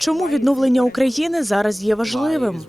Чому відновлення України зараз є важливим?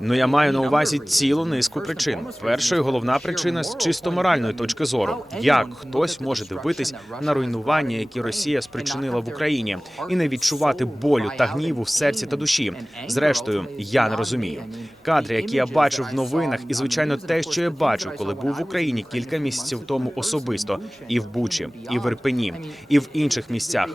Ну я маю на увазі цілу низку причин. Перша і головна причина з чисто моральної точки зору: як хтось може дивитись на руйнування, які Росія спричинила в Україні, і не відчувати болю та гніву в серці та душі. Зрештою, я не розумію. Кадри, які я бачив в новинах, і звичайно, те, що я бачив, коли був в Україні кілька місяців тому особисто, і в Бучі, і в Ірпені, і в інших місцях,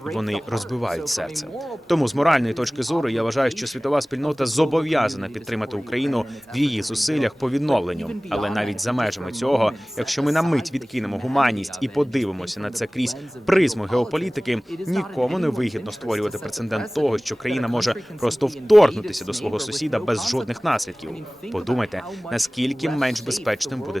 вони розбивають серце. Тому з моральної точки зору я вважаю, що світова спільнота зобов'язана підтримати Україну в її зусиллях по відновленню. Але навіть за межами цього, якщо ми на мить відкинемо гуманність і подивимося на це крізь призму геополітики, нікому не вигідно створювати прецедент того, що країна може просто вторгнутися до свого сусіда без жодних наслідків. Подумайте, наскільки менш безпечним буде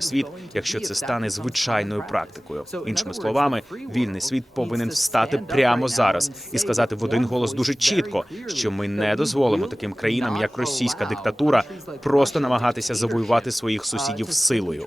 світ, якщо це стане звичайною практикою. Іншими словами, вільний світ повинен встати прямо зараз і сказати в один голос дуже чітко, що ми не дозволимо таким країнам, як російська диктатура, просто намагатися завоювати своїх сусідів силою.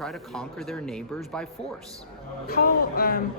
um,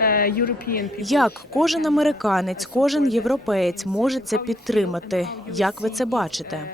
uh, Як кожен американець, кожен європеєць може це підтримати? Як ви це бачите?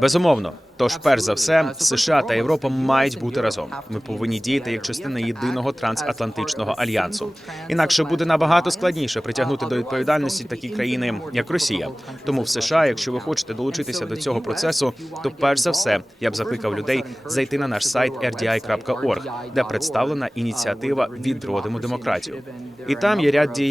Безумовно. Тож, перш за все, США та Європа мають бути разом. Ми повинні діяти як частина єдиного трансатлантичного альянсу. Інакше буде набагато складніше притягнути до відповідальності такі країни, як Росія. Тому в США, якщо ви хочете долучитися до цього процесу, то перш за все я б закликав людей зайти на наш сайт rdi.org, де представлена ініціатива Відродимо демократію. І там є ряд дій,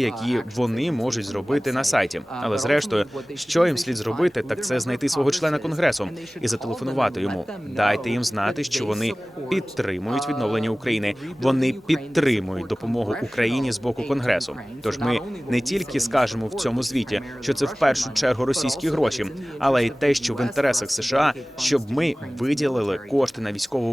які вони можуть зробити на сайті. Але зрештою, що їм слід зробити, так це знайти свого члена конгресу і зателефонувати йому. Дайте їм знати, що вони підтримують відновлення України. Вони підтримують допомогу Україні з боку конгресу. Тож ми не тільки скажемо в цьому звіті, що це в першу чергу російські гроші, але й те, що в інтересах США, щоб ми виділили кошти на військову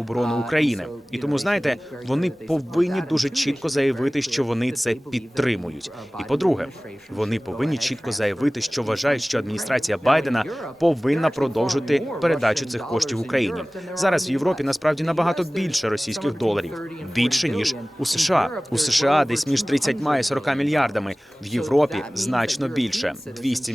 оборону України. І тому знаєте, вони повинні дуже чітко заявити, що вони це підтримують. І по-друге, вони повинні чітко заявити, що вважають, що адміністрація Байдена повинна продовжити передачу цих коштів Україні. Зараз в Європі насправді набагато більше російських доларів, більше ніж у США. У США десь між 30 і 40 мільярдами. В Європі значно більше 200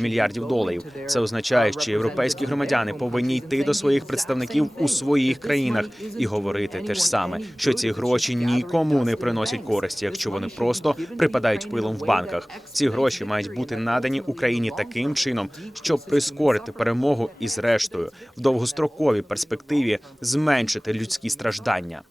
мільярдів доларів. Це означає, що європейські громадяни повинні йти до своїх представників у своїх країнах і говорити те ж саме, що ці гроші нікому не приносять користі, якщо вони просто припадають пилом в банках. Ці гроші мають бути надані Україні таким чином, щоб прискорити перемогу і, зрештою, в довгостроковій перспективі зменшити людські страждання.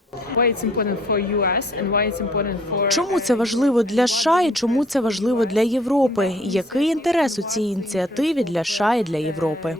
Чому це важливо для США і чому це важливо для Європи? Який інтерес у цій ініціативі для США і для Європи?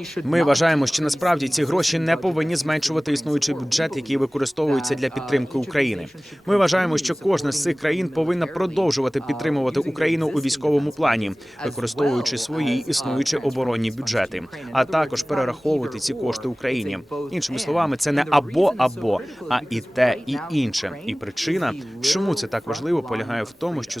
Ми вважаємо, що насправді ці гроші не повинні зменшувати існуючий бюджет, який використовується для підтримки України. Ми вважаємо, що кожна з цих країн повинна продовжувати підтримувати Україну у військовому плані, використовуючи свої існуючі оборонні бюджети, а також перераховувати ці кошти Україні. Іншими словами, це не або або, а і те, і інше. І причина, чому це так важливо, полягає в тому, що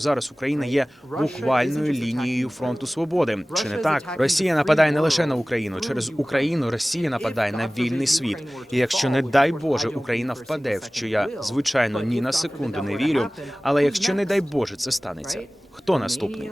зараз Україна є буквальною лінією фронту свободи. Чи не так? Росія нападає не лише на Україну. Через Україну Росія нападає на вільний світ. І якщо не дай Боже Україна впаде, в що я звичайно ні на секунду не вірю. Але якщо не дай Боже це станеться. Хто наступний?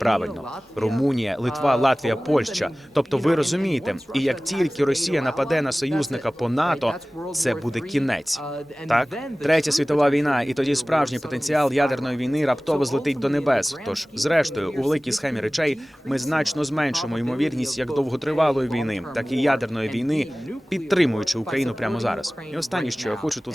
Правильно, Румунія, Литва, Латвія, Польща. Тобто, ви розумієте, і як тільки Росія нападе на союзника по НАТО, це буде кінець. Так, третя світова війна, і тоді справжній потенціал ядерної війни раптово злетить до небес. Тож, зрештою, у великій схемі речей ми значно зменшимо ймовірність як довготривалої війни, так і ядерної війни, підтримуючи Україну прямо зараз. І останнє, що я хочу тут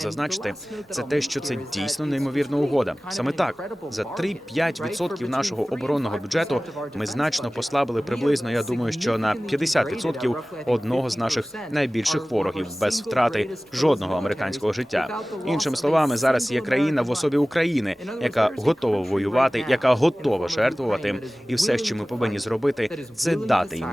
зазначити, це те, що це дійсно неймовірна угода. Саме так за 3-5% нашого оборонного бюджету ми значно послабили приблизно. Я думаю, що на 50% одного з наших найбільших ворогів без втрати жодного американського життя. Іншими словами, зараз є країна в особі України, яка готова воювати, яка готова жертвувати, і все, що ми повинні зробити, це дати їм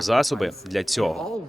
засоби для цього.